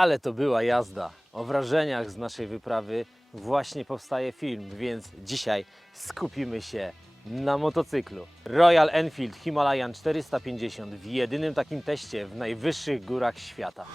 Ale to była jazda. O wrażeniach z naszej wyprawy właśnie powstaje film, więc dzisiaj skupimy się na motocyklu. Royal Enfield Himalayan 450 w jedynym takim teście w najwyższych górach świata.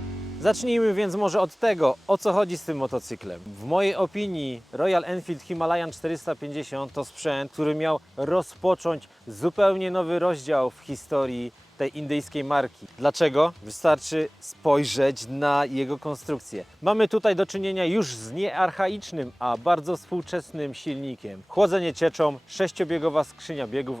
Zacznijmy więc może od tego, o co chodzi z tym motocyklem. W mojej opinii Royal Enfield Himalayan 450 to sprzęt, który miał rozpocząć zupełnie nowy rozdział w historii tej indyjskiej marki. Dlaczego? Wystarczy spojrzeć na jego konstrukcję. Mamy tutaj do czynienia już z nie archaicznym, a bardzo współczesnym silnikiem. Chłodzenie cieczą, sześciobiegowa skrzynia biegów,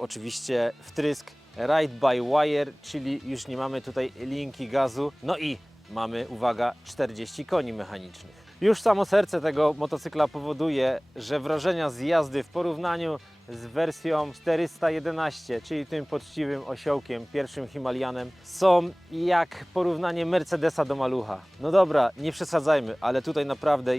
oczywiście wtrysk Ride by Wire, czyli już nie mamy tutaj linki gazu. No i mamy, uwaga, 40 koni mechanicznych. Już samo serce tego motocykla powoduje, że wrażenia z jazdy w porównaniu z wersją 411, czyli tym poczciwym osiołkiem, pierwszym Himalayanem, są jak porównanie Mercedesa do malucha. No dobra, nie przesadzajmy, ale tutaj naprawdę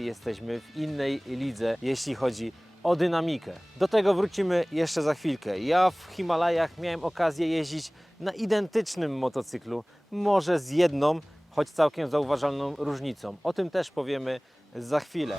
jesteśmy w innej lidze, jeśli chodzi o dynamikę. Do tego wrócimy jeszcze za chwilkę. Ja w Himalajach miałem okazję jeździć na identycznym motocyklu, może z jedną, choć całkiem zauważalną różnicą. O tym też powiemy za chwilę.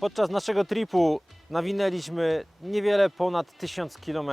Podczas naszego tripu nawinęliśmy niewiele ponad 1000 km.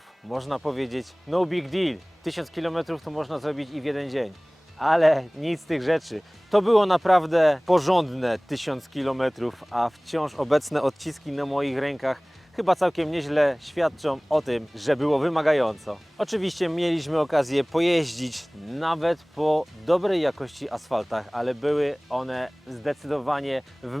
Można powiedzieć, no big deal. 1000 km to można zrobić i w jeden dzień. Ale nic z tych rzeczy. To było naprawdę porządne 1000 km, a wciąż obecne odciski na moich rękach chyba całkiem nieźle świadczą o tym, że było wymagająco. Oczywiście mieliśmy okazję pojeździć nawet po dobrej jakości asfaltach, ale były one zdecydowanie w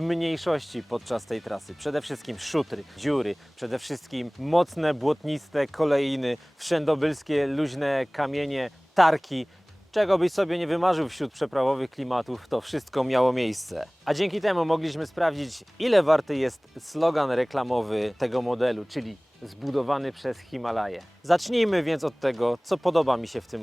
mniejszości podczas tej trasy. Przede wszystkim szutry, dziury, przede wszystkim mocne, błotniste kolejny, wszędobylskie, luźne kamienie, tarki, Czego byś sobie nie wymarzył wśród przeprawowych klimatów, to wszystko miało miejsce. A dzięki temu mogliśmy sprawdzić, ile warty jest slogan reklamowy tego modelu, czyli zbudowany przez Himalaję. Zacznijmy więc od tego, co podoba mi się w tym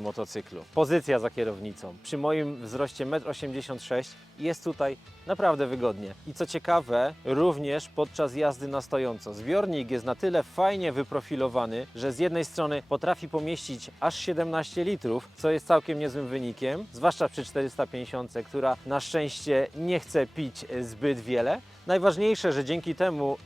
motocyklu. Pozycja za kierownicą. Przy moim wzroście 1,86 m jest tutaj naprawdę wygodnie. I co ciekawe, również podczas jazdy na stojąco. Zbiornik jest na tyle fajnie wyprofilowany, że z jednej strony potrafi pomieścić aż 17 litrów, co jest całkiem niezłym wynikiem, zwłaszcza przy 450, która na szczęście nie chce pić zbyt wiele. Najważniejsze, że dzięki temu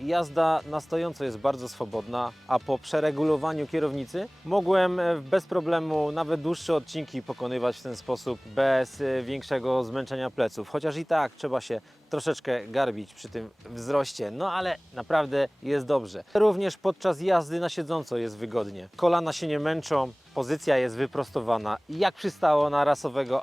jazda na stojąco jest bardzo swobodna, a po przeregulowaniu kierownicy mogłem e, bez problemu nawet dłuższe odcinki pokonywać w ten sposób bez e, większego zmęczenia pleców. Chociaż i tak trzeba się troszeczkę garbić przy tym wzroście, no ale naprawdę jest dobrze. Również podczas jazdy na siedząco jest wygodnie. Kolana się nie męczą, pozycja jest wyprostowana jak przystało na rasowego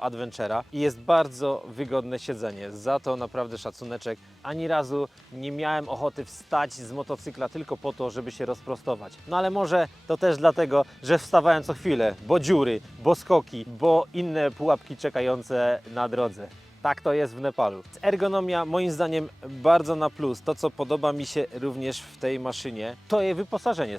adventura i jest bardzo wygodne siedzenie. Za to naprawdę szacuneczek. Ani razu nie miałem ochoty wstać z motocykla tylko po to, żeby się rozprostować. No ale może to też dlatego, że wstawałem co chwilę, bo dziury, bo skoki, bo inne pułapki czekające na drodze. Tak to jest w Nepalu. Ergonomia moim zdaniem bardzo na plus. To co podoba mi się również w tej maszynie to jej wyposażenie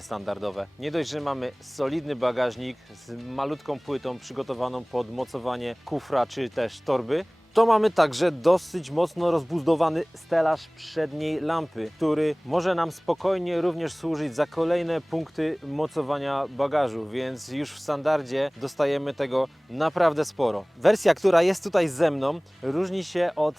standardowe. Nie dość, że mamy solidny bagażnik z malutką płytą przygotowaną pod mocowanie kufra czy też torby, to mamy także dosyć mocno rozbudowany stelaż przedniej lampy, który może nam spokojnie również służyć za kolejne punkty mocowania bagażu, więc już w standardzie dostajemy tego naprawdę sporo. Wersja, która jest tutaj ze mną, różni się od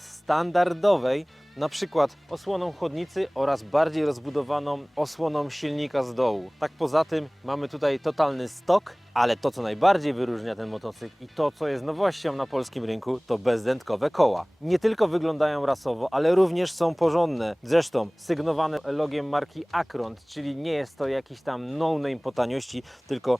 standardowej, na przykład osłoną chłodnicy oraz bardziej rozbudowaną osłoną silnika z dołu. Tak poza tym mamy tutaj totalny stok, ale to co najbardziej wyróżnia ten motocykl i to co jest nowością na polskim rynku to bezdętkowe koła. Nie tylko wyglądają rasowo, ale również są porządne. Zresztą sygnowane logiem marki Acront, czyli nie jest to jakiś tam no-name po taniości, tylko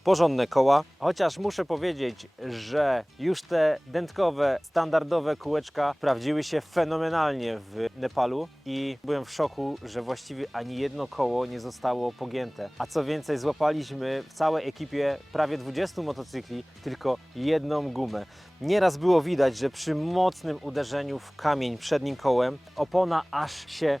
porządne koła. Chociaż muszę powiedzieć, że już te dętkowe, standardowe kółeczka sprawdziły się fenomenalnie w Nepalu i byłem w szoku, że właściwie ani jedno koło nie zostało pogięte. A co więcej, złapaliśmy w całej ekipie prawie 20 motocykli tylko jedną gumę. Nieraz było widać, że przy mocnym uderzeniu w kamień przednim kołem opona aż się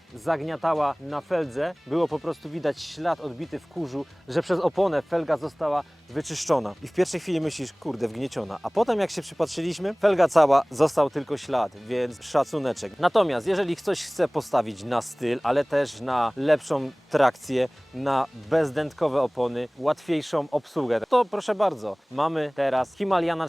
zagniatała na feldze. Było po prostu widać ślad odbity w kurzu, że przez oponę felga została wyczyszczona. I w pierwszej chwili myślisz, kurde, wgnieciona. A potem jak się przypatrzyliśmy, felga cała, został tylko ślad, więc szacuneczek. Natomiast jeżeli ktoś chce postawić na styl, ale też na lepszą trakcję, na bezdętkowe opony, łatwiejszą obsługę, to proszę bardzo, mamy teraz Himalayana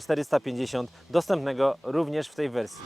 450 dostępnego również w tej wersji.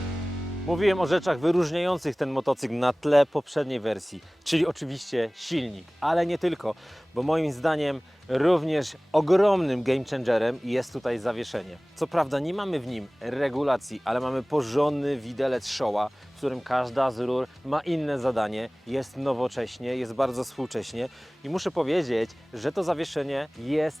Mówiłem o rzeczach wyróżniających ten motocykl na tle poprzedniej wersji, czyli oczywiście silnik, ale nie tylko, bo moim zdaniem również ogromnym game changerem jest tutaj zawieszenie. Co prawda nie mamy w nim regulacji, ale mamy porządny widelec Showa, w którym każda z rur ma inne zadanie, jest nowocześnie, jest bardzo współcześnie i muszę powiedzieć, że to zawieszenie jest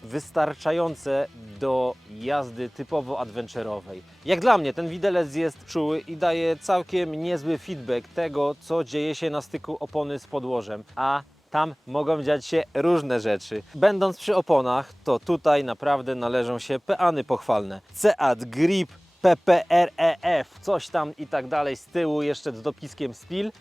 wystarczające do jazdy typowo adventurowej. Jak dla mnie ten widelec jest czuły i daje całkiem niezły feedback tego, co dzieje się na styku opony z podłożem, a tam mogą dziać się różne rzeczy. Będąc przy oponach, to tutaj naprawdę należą się peany pochwalne. Seat Grip PPREF, coś tam i tak dalej z tyłu jeszcze z dopiskiem Steel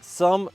są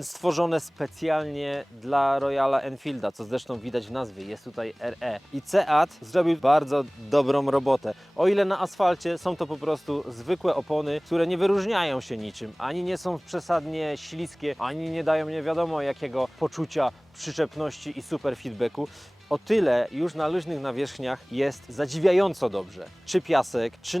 stworzone specjalnie dla Royala Enfielda, co zresztą widać w nazwie, jest tutaj RE. I Seat zrobił bardzo dobrą robotę. O ile na asfalcie są to po prostu zwykłe opony, które nie wyróżniają się niczym, ani nie są przesadnie śliskie, ani nie dają nie wiadomo jakiego poczucia przyczepności i super feedbacku, o tyle już na luźnych nawierzchniach jest zadziwiająco dobrze. Czy piasek, czy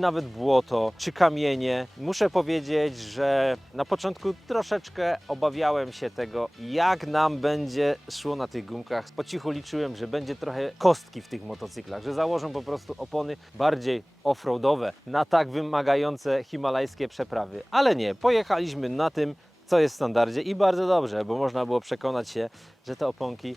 nawet błoto, czy kamienie. Muszę powiedzieć, że na początku troszeczkę obawiałem się tego, jak nam będzie szło na tych gumkach. Po cichu liczyłem, że będzie trochę kostki w tych motocyklach, że założą po prostu opony bardziej offroadowe na tak wymagające himalajskie przeprawy. Ale nie, pojechaliśmy na tym, co jest w standardzie i bardzo dobrze, bo można było przekonać się, że te oponki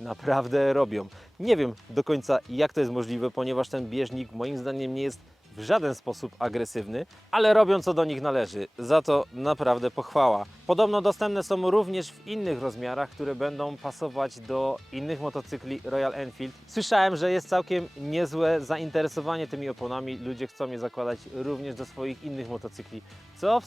naprawdę robią. Nie wiem do końca jak to jest możliwe, ponieważ ten bieżnik moim zdaniem nie jest w żaden sposób agresywny, ale robią co do nich należy. Za to naprawdę pochwała. Podobno dostępne są również w innych rozmiarach, które będą pasować do innych motocykli Royal Enfield. Słyszałem, że jest całkiem niezłe zainteresowanie tymi oponami. Ludzie chcą je zakładać również do swoich innych motocykli, co w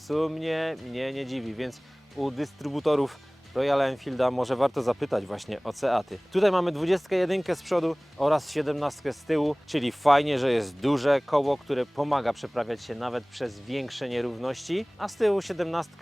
sumie mnie nie dziwi, więc u dystrybutorów Royal Enfielda może warto zapytać właśnie o Seaty. Tutaj mamy 21 z przodu oraz 17 z tyłu, czyli fajnie, że jest duże koło, które pomaga przeprawiać się nawet przez większe nierówności, a z tyłu 17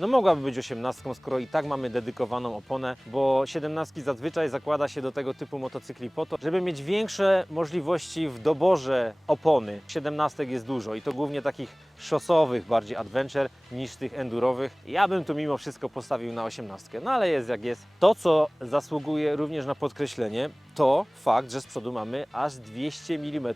no mogłaby być 18, skoro i tak mamy dedykowaną oponę, bo 17 zazwyczaj zakłada się do tego typu motocykli po to, żeby mieć większe możliwości w doborze opony. 17 jest dużo i to głównie takich szosowych, bardziej adventure niż tych endurowych. Ja bym tu mimo wszystko postawił na 18, no ale jest jak jest. To, co zasługuje również na podkreślenie, to fakt, że z przodu mamy aż 200 mm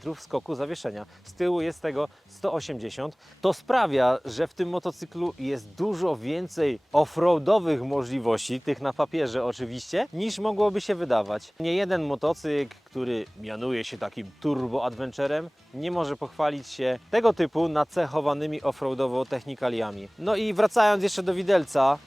skoku zawieszenia. Z tyłu jest tego 180. To sprawia, że w tym motocyklu jest dużo więcej offroadowych możliwości, tych na papierze oczywiście, niż mogłoby się wydawać. Nie jeden motocykl, który mianuje się takim turbo adventurem, nie może pochwalić się tego typu nacechowanymi offroadowo technikaliami. No i wracając jeszcze do widelca,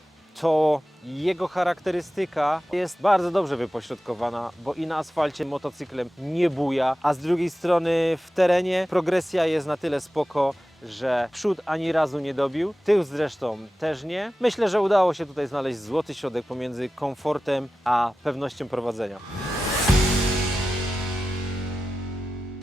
to jego charakterystyka jest bardzo dobrze wypośrodkowana, bo i na asfalcie motocyklem nie buja, a z drugiej strony w terenie progresja jest na tyle spoko, że przód ani razu nie dobił, tył zresztą też nie. Myślę, że udało się tutaj znaleźć złoty środek pomiędzy komfortem a pewnością prowadzenia.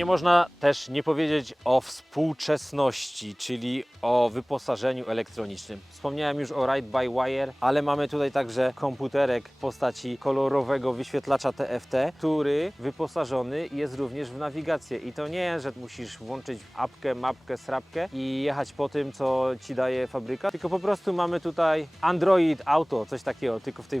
Nie można też nie powiedzieć o współczesności, czyli o wyposażeniu elektronicznym. Wspomniałem już o Ride by Wire, ale mamy tutaj także komputerek w postaci kolorowego wyświetlacza TFT, który wyposażony jest również w nawigację. I to nie, że musisz włączyć apkę, mapkę, srapkę i jechać po tym, co ci daje fabryka, tylko po prostu mamy tutaj Android Auto, coś takiego, tylko w tej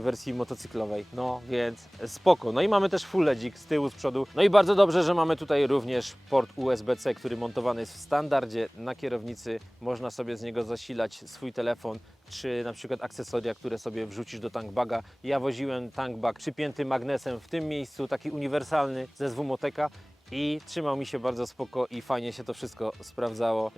wersji motocyklowej. No więc spoko. No i mamy też full LEDzik z tyłu, z przodu. No i bardzo dobrze, że mamy tutaj również port USB-C, który montowany jest w standardzie na kierownicy. Można sobie z niego zasilać swój telefon, czy na przykład akcesoria, które sobie wrzucisz do tankbaga. Ja woziłem tankbag przypięty magnesem w tym miejscu, taki uniwersalny ze Zwumoteka i trzymał mi się bardzo spoko i fajnie się to wszystko sprawdzało,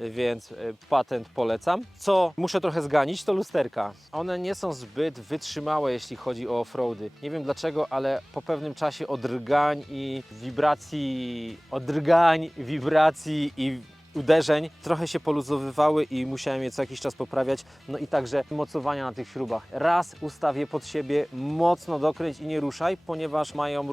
więc e, patent polecam. Co muszę trochę zganić, to lusterka. One nie są zbyt wytrzymałe, jeśli chodzi o offroady. Nie wiem dlaczego, ale po pewnym czasie odrgań i wibracji, odrgań, wibracji i uderzeń trochę się poluzowywały i musiałem je co jakiś czas poprawiać. No i także mocowania na tych śrubach. Raz ustawię pod siebie, mocno dokręć i nie ruszaj, ponieważ mają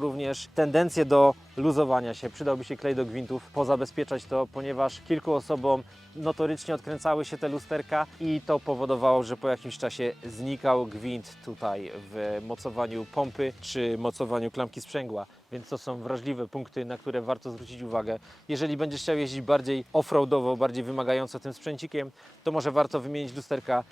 również tendencję do luzowania się. Przydałby się klej do gwintów, pozabezpieczać to, ponieważ kilku osobom notorycznie odkręcały się te lusterka i to powodowało, że po jakimś czasie znikał gwint tutaj w mocowaniu pompy czy mocowaniu klamki sprzęgła. Więc to są wrażliwe punkty, na które warto zwrócić uwagę. Jeżeli będziesz chciał jeździć bardziej offroadowo, bardziej wymagająco tym sprzęcikiem, to może warto wymienić lusterka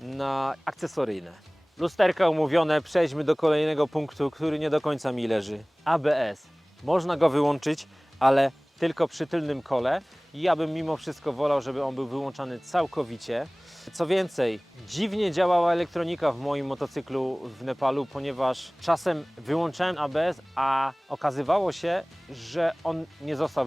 na akcesoryjne. Lusterka umówione, przejdźmy do kolejnego punktu, który nie do końca mi leży. ABS. Można go wyłączyć, ale tylko przy tylnym kole. Ja bym mimo wszystko wolał, żeby on był wyłączany całkowicie. Co więcej, dziwnie działała elektronika w moim motocyklu w Nepalu, ponieważ czasem wyłączałem ABS, a okazywało się, że on nie został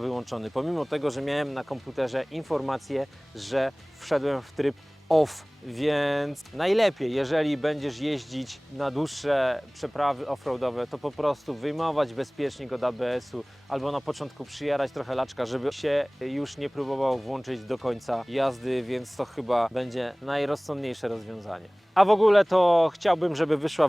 wyłączony, pomimo tego, że miałem na komputerze informację, że wszedłem w tryb off, więc najlepiej, jeżeli będziesz jeździć na dłuższe przeprawy offroadowe, to po prostu wyjmować bezpiecznik od ABS-u albo na początku przyjarać trochę laczka, żeby się już nie próbował włączyć do końca jazdy, więc to chyba będzie najrozsądniejsze rozwiązanie. A w ogóle to chciałbym, żeby wyszła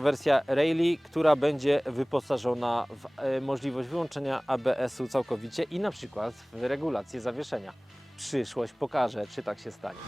wersja Rally, która będzie wyposażona w e, możliwość wyłączenia ABS-u całkowicie i na przykład w regulację zawieszenia. Przyszłość pokaże, czy tak się stanie.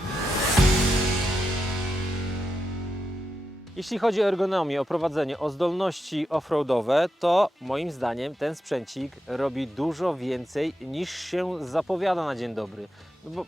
Jeśli chodzi o ergonomię, o prowadzenie, o zdolności offroadowe, to moim zdaniem ten sprzęcik robi dużo więcej niż się zapowiada na dzień dobry. No bo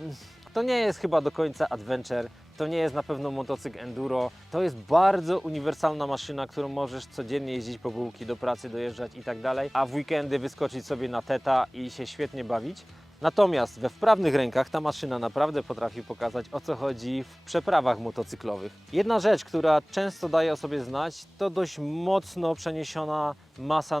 mm, to nie jest chyba do końca adventure, to nie jest na pewno motocykl enduro. To jest bardzo uniwersalna maszyna, którą możesz codziennie jeździć po bułki do pracy, dojeżdżać i tak dalej, a w weekendy wyskoczyć sobie na teta i się świetnie bawić. Natomiast we wprawnych rękach ta maszyna naprawdę potrafi pokazać o co chodzi w przeprawach motocyklowych. Jedna rzecz, która często daje o sobie znać, to dość mocno przeniesiona masa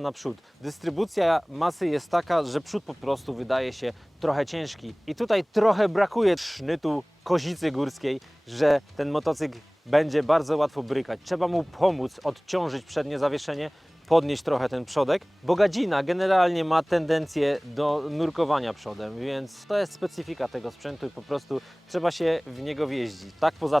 na przód. Dystrybucja masy jest taka, że przód po prostu wydaje się trochę ciężki. I tutaj trochę brakuje sznytu kozicy górskiej, że ten motocykl będzie bardzo łatwo brykać. Trzeba mu pomóc odciążyć przednie zawieszenie, podnieść trochę ten przodek, bo gadzina generalnie ma tendencję do nurkowania przodem, więc to jest specyfika tego sprzętu i po prostu trzeba się w niego wjeździć. Tak poza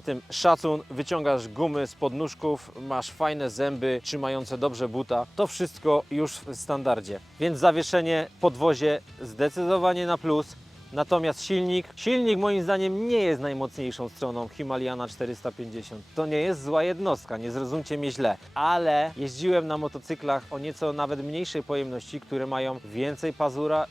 tym szacun, wyciągasz gumy z podnóżków, masz fajne zęby trzymające dobrze buta, to wszystko już w standardzie. Więc zawieszenie, podwozie zdecydowanie na plus. Natomiast silnik, silnik moim zdaniem nie jest najmocniejszą stroną Himalayana 450. To nie jest zła jednostka, nie zrozumcie mnie źle, ale jeździłem na motocyklach o nieco nawet mniejszej pojemności, które mają więcej pazura,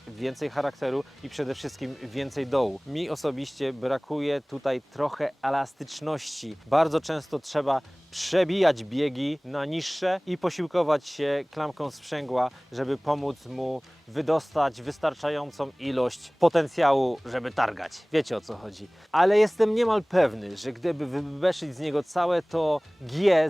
więcej charakteru i przede wszystkim więcej dołu. Mi osobiście brakuje tutaj trochę elastyczności. Bardzo często trzeba przebijać biegi na niższe i posiłkować się klamką sprzęgła, żeby pomóc mu wydostać wystarczającą ilość potencjału, żeby targać. Wiecie o co chodzi. Ale jestem niemal pewny, że gdyby wybeszyć z niego całe to G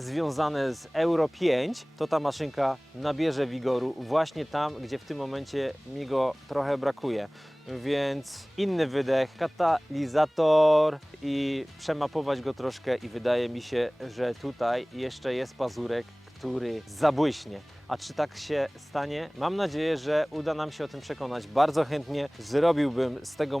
związane z Euro 5, to ta maszynka nabierze wigoru właśnie tam, gdzie w tym momencie mi go trochę brakuje. Więc inny wydech, katalizator i przemapować go troszkę i wydaje mi się, że tutaj jeszcze jest pazurek, który zabłyśnie. A czy tak się stanie? Mam nadzieję, że uda nam się o tym przekonać. Bardzo chętnie zrobiłbym z tego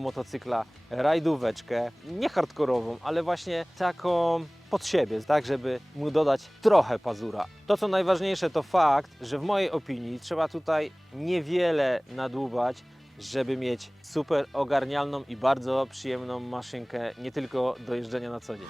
motocykla rajdóweczkę, nie hardkorową, ale właśnie taką pod siebie, tak żeby mu dodać trochę pazura. To co najważniejsze to fakt, że w mojej opinii trzeba tutaj niewiele nadłubać, żeby mieć super ogarnialną i bardzo przyjemną maszynkę, nie tylko do jeżdżenia na co dzień.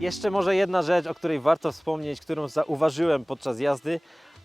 Jeszcze może jedna rzecz, o której warto wspomnieć, którą zauważyłem podczas jazdy,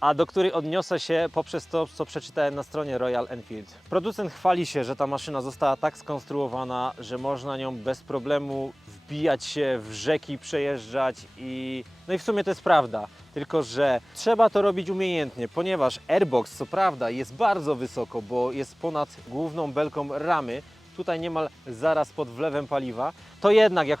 a do której odniosę się poprzez to, co przeczytałem na stronie Royal Enfield. Producent chwali się, że ta maszyna została tak skonstruowana, że można nią bez problemu wbijać się w rzeki, przejeżdżać i... No i w sumie to jest prawda, tylko że trzeba to robić umiejętnie, ponieważ airbox co prawda jest bardzo wysoko, bo jest ponad główną belką ramy, tutaj niemal zaraz pod wlewem paliwa, to jednak jak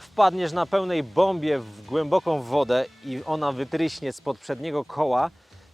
wpadniesz na pełnej bombie w głęboką wodę i ona wytryśnie spod przedniego koła,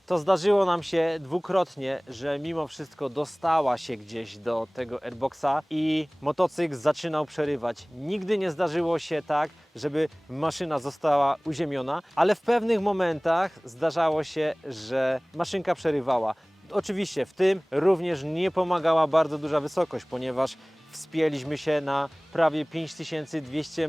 to zdarzyło nam się dwukrotnie, że mimo wszystko dostała się gdzieś do tego airboxa i motocykl zaczynał przerywać. Nigdy nie zdarzyło się tak, żeby maszyna została uziemiona, ale w pewnych momentach zdarzało się, że maszynka przerywała. Oczywiście w tym również nie pomagała bardzo duża wysokość, ponieważ wspięliśmy się na prawie 5200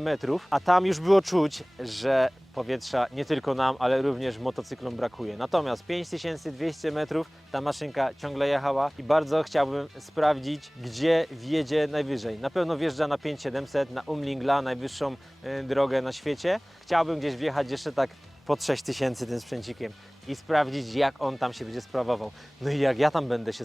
metrów, a tam już było czuć, że powietrza nie tylko nam, ale również motocyklom brakuje. Natomiast 5200 metrów ta maszynka ciągle jechała i bardzo chciałbym sprawdzić, gdzie wjedzie najwyżej. Na pewno wjeżdża na 5700, na Umlingla, najwyższą y, drogę na świecie. Chciałbym gdzieś wjechać jeszcze tak pod 6000 tym sprzęcikiem i sprawdzić, jak on tam się będzie sprawował. No i jak ja tam będę się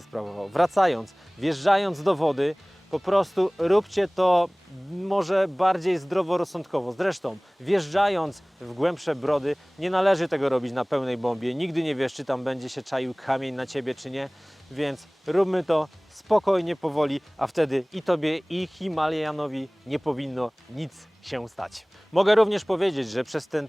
sprawował. Wracając, wjeżdżając do wody, po prostu róbcie to może bardziej zdroworozsądkowo. Zresztą, wjeżdżając w głębsze brody, nie należy tego robić na pełnej bombie. Nigdy nie wiesz, czy tam będzie się czaił kamień na ciebie, czy nie. Więc róbmy to spokojnie, powoli, a wtedy i tobie, i Himalajanowi nie powinno nic się stać. Mogę również powiedzieć, że przez ten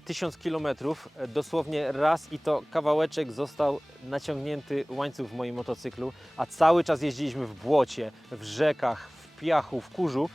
1000 km dosłownie raz i to kawałeczek został naciągnięty łańcuch w moim motocyklu, a cały czas jeździliśmy w błocie, w rzekach, w piachu, w kurzu,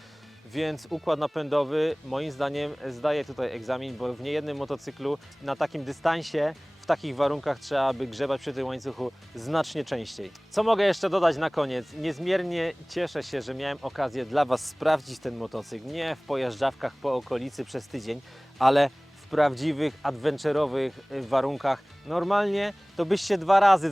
więc układ napędowy moim zdaniem zdaje tutaj egzamin, bo w niejednym motocyklu na takim dystansie, takich warunkach trzeba by grzebać przy tym łańcuchu znacznie częściej. Co mogę jeszcze dodać na koniec? Niezmiernie cieszę się, że miałem okazję dla Was sprawdzić ten motocykl. Nie w pojeżdżawkach po okolicy przez tydzień, ale w prawdziwych, adventurowych y, warunkach. Normalnie to byś się dwa razy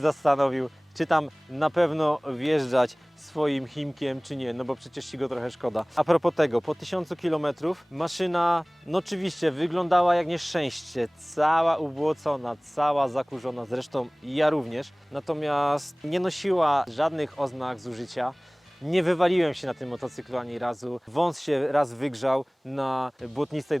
zastanowił, czy tam na pewno wjeżdżać swoim Chimkiem, czy nie, no bo przecież ci go trochę szkoda. A propos tego, po 1000 km maszyna, no oczywiście, wyglądała jak nieszczęście, cała ubłocona, cała zakurzona, zresztą ja również, natomiast nie nosiła żadnych oznak zużycia. Nie wywaliłem się na tym motocyklu ani razu. Wąs się raz wygrzał na błotnistej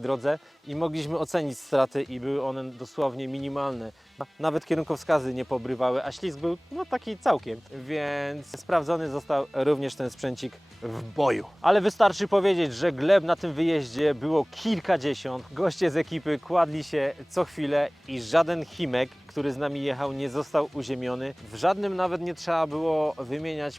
drodze i mogliśmy ocenić straty i były one dosłownie minimalne. Nawet kierunkowskazy nie pobrywały, a ślizg był no taki całkiem, więc sprawdzony został również ten sprzęcik w boju. Ale wystarczy powiedzieć, że gleb na tym wyjeździe było kilkadziesiąt. Goście z ekipy kładli się co chwilę i żaden Chimek, który z nami jechał, nie został uziemiony. W żadnym nawet nie trzeba było wymieniać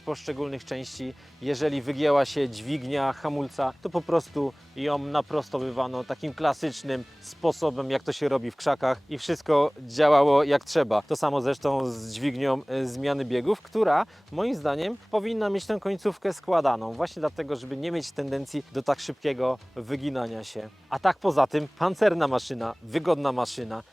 poszczególnych części. Jeżeli wygięła się dźwignia hamulca, to po prostu ją naprostowywano takim klasycznym sposobem, jak to się robi w krzakach i wszystko działało jak trzeba. To samo zresztą z dźwignią e, zmiany biegów, która moim zdaniem powinna mieć tę końcówkę składaną, właśnie dlatego, żeby nie mieć tendencji do tak szybkiego wyginania się. A tak poza tym pancerna maszyna, wygodna maszyna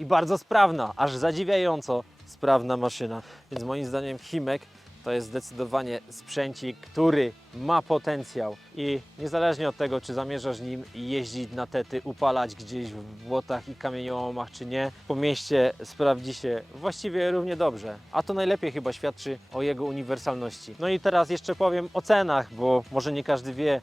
i bardzo sprawna, aż zadziwiająco sprawna maszyna. Więc moim zdaniem Chimek to jest zdecydowanie sprzęcik, który ma potencjał i niezależnie od tego, czy zamierzasz nim jeździć na tety, upalać gdzieś w błotach i kamieniołomach, czy nie, po mieście sprawdzi się właściwie równie dobrze. A to najlepiej chyba świadczy o jego uniwersalności. No i teraz jeszcze powiem o cenach, bo może nie każdy wie,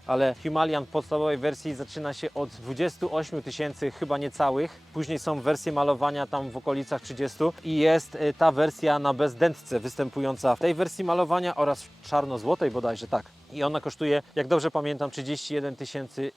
ale Himalayan w podstawowej wersji zaczyna się od 28 tysięcy, chyba niecałych. Później są wersje malowania tam w okolicach 30 i jest y, ta wersja na bezdętce występująca w tej wersji malowania oraz w czarno-złotej bodajże, tak. I ona kosztuje, jak dobrze pamiętam, 31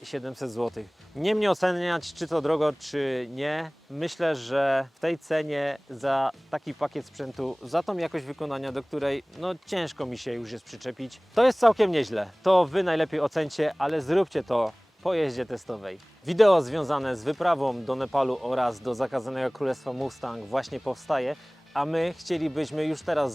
700 zł. Nie mnie oceniać, czy to drogo, czy nie. Myślę, że w tej cenie za taki pakiet sprzętu, za tą jakość wykonania, do której no ciężko mi się już jest przyczepić, to jest całkiem nieźle. To Wy najlepiej ocencie, ale zróbcie to po jeździe testowej. Wideo związane z wyprawą do Nepalu oraz do zakazanego królestwa Mustang właśnie powstaje, a my chcielibyśmy już teraz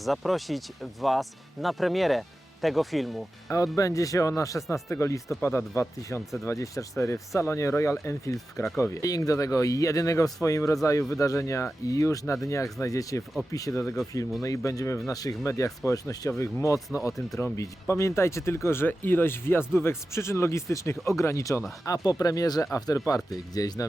zaprosić Was na premierę tego filmu. A odbędzie się ona 16 listopada 2024 w salonie Royal Enfield w Krakowie. Link do tego jedynego w swoim rodzaju wydarzenia już na dniach znajdziecie w opisie do tego filmu. No i będziemy w naszych mediach społecznościowych mocno o tym trąbić. Pamiętajcie tylko, że ilość wjazdówek z przyczyn logistycznych ograniczona. A po premierze afterparty gdzieś na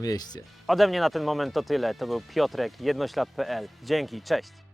mieście. Ode mnie na ten moment to tyle. To był Piotrek, jednoślad.pl. Dzięki, cześć.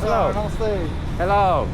Hello. Namaste. Hello!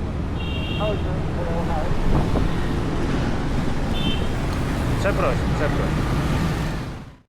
How are you? Hello, hi. Przeproś, przeproś.